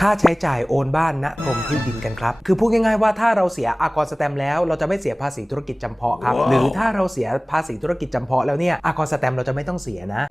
ค่าใช้จ่ายโอนบ้านณกรมที่ดินกันครับ คือพูดง่ายๆว่าถ้าเราเสียอากรสแตมป์แล้ว เราจะไม่เสียภาษีธุรกิจจำเพาะครับ หรือถ้าเราเสียภาษีธุรกิจจำเพาะแล้วเนี่ยอากรสแตมป์เราจะไม่ต้องเสียนะ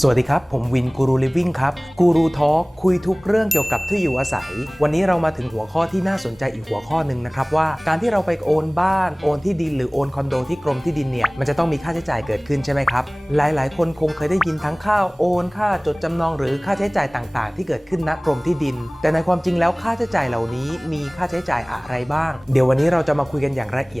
สวัสดีครับ ผมวินกูรูลิฟวิ่งครับกูรูทอล์คุยทุกเรื่องเกี่ยวกับที่อยู่อาศัย วันนี้เรามาถึงหัวข้อที่น่าสนใจอีกหัวข้อหนึ่งนะครับว่าการที่เราไปโอนบ้านโอนที่ดินหรือโอนคอนโดที่กรมที่ดินเนี่ยมันจะต้องมีค่าใช้จ่ายเกิดขึ้นใช่ไหมครับหลาย ๆ คนคงเคยได้ยินทั้งค่าโอนค่าจดจำนองหรือค่าใช้จ่ายต่าง ๆ ที่เกิดขึ้นณกรมที่ดิน แต่ในความจริงแล้วค่าใช้จ่ายเหล่านี้มีค่าใช้จ่ายอะไรบ้าง เดี๋ยววันนี้เราจะมาคุยกันอย่างละเอี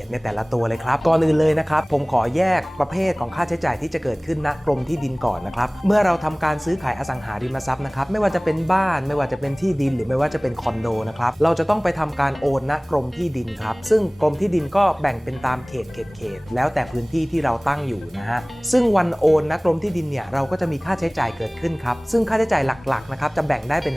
ยดในแต่ละตัวเลยครับก่อนอื่นเลยนะครับผมขอแยกประเภทของค่าใช้จ่ายที่จะเกิดขึ้นณกรมที่ดินก่อนนะครับเมื่อเราทำการซื้อขายอสังหาริมทรัพย์นะครับไม่ว่าจะเป็นบ้านไม่ว่าจะเป็นที่ดินหรือไม่ว่าจะเป็นคอนโดนะครับเราจะต้องไปทำการโอนณกรมที่ดินครับซึ่งกรมที่ดินก็แบ่งเป็นตามเขตเขตเขตแล้วแต่พื้นที่ที่เราตั้งอยู่นะฮะซึ่งวันโอนณกรมที่ดินเนี่ยเราก็จะมีค่าใช้จ่ายเกิดขึ้นครับซึ่งค่าใช้จ่ายหลักๆนะครับจะแบ่งได้เป็น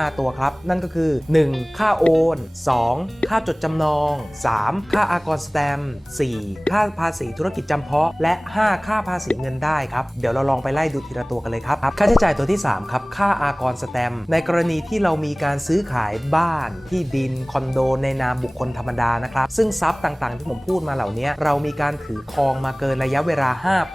5 ตัวครับ นั่นก็คือ 1. ค่าโอน 2. ค่าจดจำนอง 3. ค่าอากรสแตมป์ 4. ค่าภาษีธุรกิจจำเพาะ และ 5. ค่าภาษีเงินได้ครับเดี๋ยวเราลองไปไล่ดูทีละตัวกันเลยครับ ค่าใช้จ่ายตัวที่ 3 ครับ ค่าอากรสแตม ในกรณีที่เรามีการซื้อขายบ้านที่ดินคอนโด ในนามบุคคลธรรมดานะครับ ซึ่งทรัพย์ต่างๆ ที่ผมพูดมาเหล่านี้เรามีการถือครองมาเกินระยะเวลา 5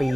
ปี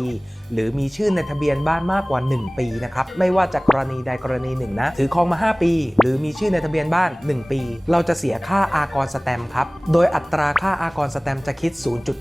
หรือมีชื่อในทะเบียนบ้านมากกว่า 1 ปีนะครับไม่ว่าจะกรณีใดกรณีหนึ่งนะถือครองมา 5 ปี หรือมีชื่อในทะเบียนบ้าน 1 ปี เราจะเสียค่าอากรสแตมครับโดยอัตราค่าอากรสแตมจะคิด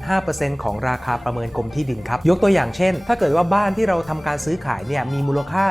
0.5%ของราคาประเมินกรมที่ดินครับยกตัวอย่างเช่น ถ้าเกิดว่าบ้านที่เราทำการซื้อขายเนี่ยมีมูลค่า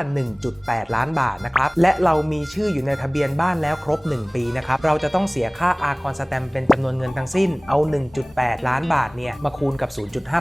1.8 ล้านบาทนะครับและเรามีชื่ออยู่ในทะเบียนบ้านแล้วครบ 1 ปีนะครับเราจะต้องเสียค่าอากรสแตมเป็นจำนวนเงินทั้งสิ้นเอา 1.8 ล้านบาทเนี่ยมาคูณกับ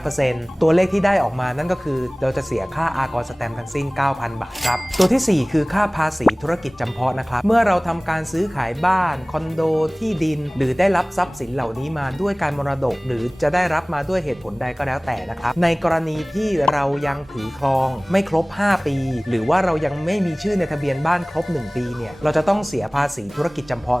0.5%ตัวเลขที่ได้ออกมานั่นก็คือเราจะเสียค่าอากรสแตมป์ทั้งสิ้น 9,000 บาทครับ ตัวทีสี่ 4 คือค่าภาษีธุรกิจจำเพาะนะครับ เมื่อเราทำการซื้อขายบ้าน คอนโด ที่ดิน หรือได้รับทรัพย์สินเหล่านี้มาด้วยการมรดก หรือจะได้รับมาด้วยเหตุผลใดก็แล้วแต่นะครับ ในกรณีที่เรายังถือครองไม่ครบ 5 ปี หรือว่าเรายังไม่มีชื่อในทะเบียนบ้านครบ 1 ปีเนี่ย เราจะต้องเสียภาษีธุรกิจจำเพาะ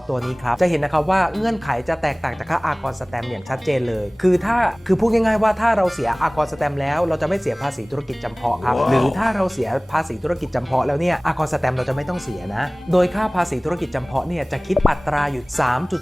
ตัวนี้ครับ จะเห็นนะครับว่าเงื่อนไขจะแตกต่างจากค่าอากรสแตมอย่างชัดเจนเลย คือถ้า คือพูดง่ายๆว่าถ้าเราเสียอากรสแตมแล้ว เราจะไม่เสียภาษีธุรกิจจำเพาะครับ หรือถ้าเราเสียภาษีธุรกิจจำเพาะแล้วเนี่ยอากรสแตมป์เราจะไม่ต้องเสียนะ โดยค่าภาษีธุรกิจจำเพาะเนี่ยจะคิดอัตราอยู่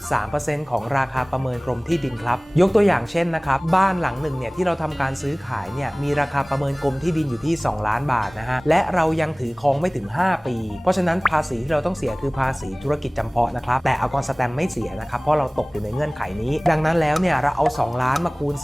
3.3%ของราคาประเมินกรมที่ดินครับ ยกตัวอย่างเช่นนะครับบ้านหลังหนึ่งเนี่ยที่เราทำการซื้อขายเนี่ยมีราคาประเมินกรมที่ดินอยู่ที่ 2 ล้านบาทนะฮะและเรายังถือครองไม่ถึง 5 ปี เพราะฉะนั้นภาษีที่เราต้องเสียคือภาษีธุรกิจจำเพาะนะครับแต่อากรสแตมป์ไม่เสียนะครับเพราะเราตกอยู่ในเงื่อนไขนี้ ดังนั้นแล้วเนี่ยเราเอา 2 ล้านมาคูณ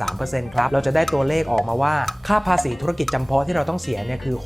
3.3%ครับเราจะได้ตัวเลขออกมาว่าค่าภาษีธุรกิจจำเพาะที่เราต้องเสียเนี่ยคือ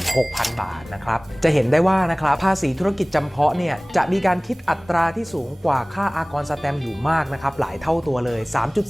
66,000 บาทนะครับ จะเห็นได้ว่านะครับภาษีธุรกิจจำเพาะเนี่ยจะมีการคิดอัตราที่สูงกว่าค่าอากรสแตมอยู่มากนะครับหลายเท่าตัวเลย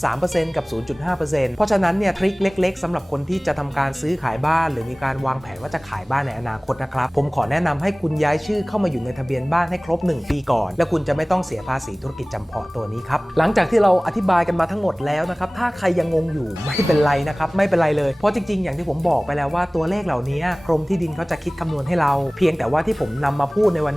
3.3%กับ 0.5%เพราะฉะนั้นเนี่ยทริคเล็ก ๆสำหรับคนที่จะทำการซื้อขายบ้าน หรือมีการวางแผนว่าจะขายบ้านในอนาคตนะครับ ผมขอแนะนำให้คุณย้ายชื่อเข้ามาอยู่ในทะเบียนบ้านให้ครบ 1 ปีก่อน และคุณจะไม่ต้องเสียภาษีธุรกิจจำเพาะตัวนี้ครับหลังจากที่เราอธิบายกันมาทั้งหมดแล้วนะครับถ้าใครยังงงอยู่ไม่เป็นไรนะครับไม่เป็นไรเลยเพราะจริงๆอย่างที่ผมบอกไปแล้วว่าตัวเลขเหล่านี้กรมที่ดินเขาจะคิดคำนวณให้เรา เพียงแต่ว่าที่ผมนำมาพูดในวัน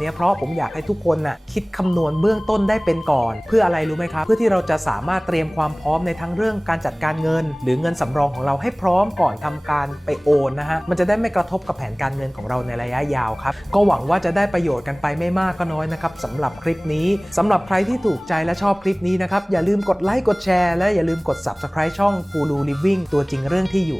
นี้เพราะผมอยากให้ทุกคนน่ะคิดคำนวณเบื้องต้นได้เป็นก่อน เพื่ออะไรรู้ไหมครับ เพื่อที่เราจะสามารถเตรียมความพร้อมในทั้งเรื่องการจัดการเงิน หรือเงินสำรองของเราให้พร้อมก่อนทำการไปโอนนะฮะมันจะได้ไม่กระทบกับแผนการเงินของเราในระยะยาวครับก็หวังว่าจะได้ประโยชน์กันไปไม่มากก็น้อยนะครับสำหรับคลิปนี้สำหรับใครที่ถูกใจและชอบคลิปนี้นะครับอย่าลืมกดไลค์กดแชร์และอย่าลืมกด subscribe ช่อง Guru Living ตัวจริงเรื่องที่อยู่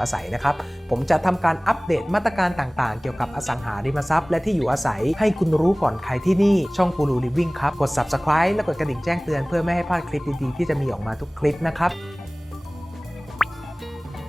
อาศัยนะครับผมจะทำการอัปเดตมาตรการต่างๆ เกี่ยวกับอสังหาริมทรัพย์ และที่อยู่อาศัยให้คุณรู้ก่อนใครที่นี่ช่อง Guru Living ครับ กด subscribe และกดกระดิ่งแจ้งเตือนเพื่อไม่ให้พลาดคลิปดีๆ ที่จะมีออกมาทุกคลิปนะครับ